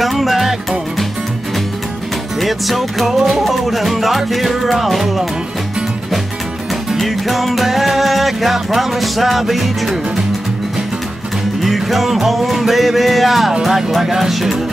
come back home. It's so cold and dark here all alone. You come back, I promise I'll be true. You come home, baby, I like like I should.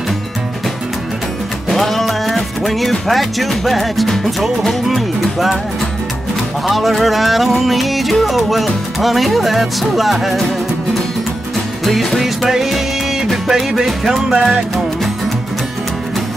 Well, I laughed when you packed your bags and told me goodbye. I hollered, I don't need you, oh well, honey, that's a lie. Baby, come back home.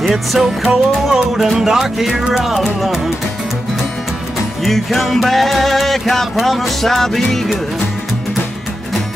It's so cold and dark here all alone. You come back, I promise I'll be good.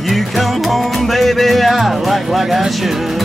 You come home, baby, I like like I should.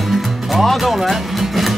Oh, go now.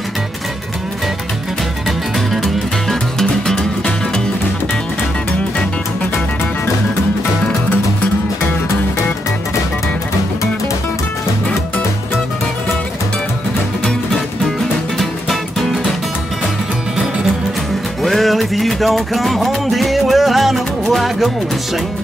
Well, if you don't come home, dear, well, I know I go insane.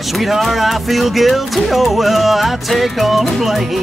Sweetheart, I feel guilty, oh, well, I take all the blame.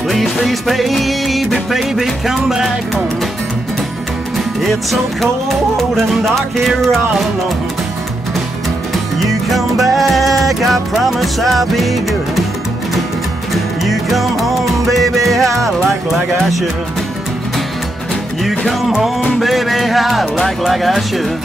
Please, please, baby, baby, come back home. It's so cold and dark here all alone. You come back, I promise I'll be good. You come home, baby, I like like I should. You come home, baby, I like like I should.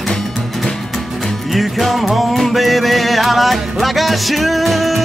You come home, baby, I like like I should.